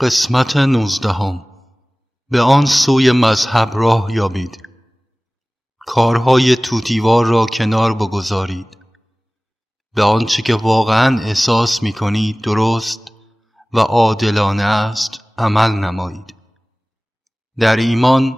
قسمت نوزدهم. به آن سوی مذهب راه یابید. کارهای توتیوار را کنار بگذارید. به آنچه که واقعا احساس می کنید درست و عادلانه است عمل نمایید. در ایمان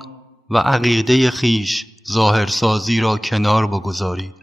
و عقیده خیش ظاهرسازی را کنار بگذارید.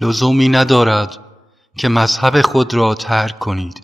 لزومی ندارد که مذهب خود را ترک کنید.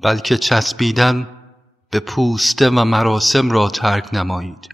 بلکه چسبیدن به پوسته و مراسم را ترک نمایید.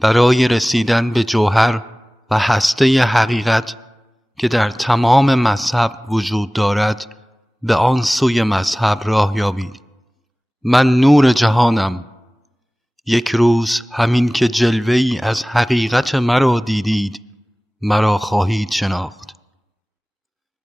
برای رسیدن به جوهر و هسته حقیقت که در تمام مذهب وجود دارد به آن سوی مذهب راه یابید. من نور جهانم. یک روز همین که جلوه ای از حقیقت مرا دیدید مرا خواهید شناخت.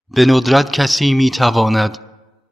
به ندرت کسی می تواند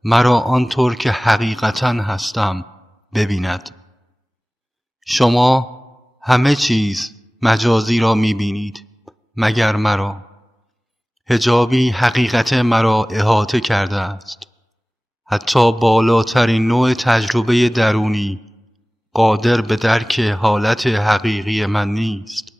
مرا آنطور که حقیقتا هستم ببیند. شما همه چیز مجازی را می بینید مگر مرا؟ هجابی حقیقت مرا احاطه کرده است. حتی بالاترین نوع تجربه درونی قادر به درک حالت حقیقی من نیست.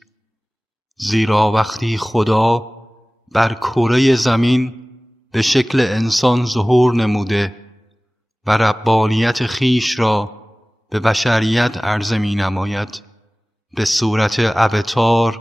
زیرا وقتی خدا بر کره زمین به شکل انسان ظهور نموده و ربانیت خیش را به بشریت عرضه می نماید به صورت ابتار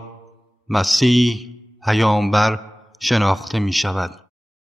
مسیح پیامبر شناخته می شود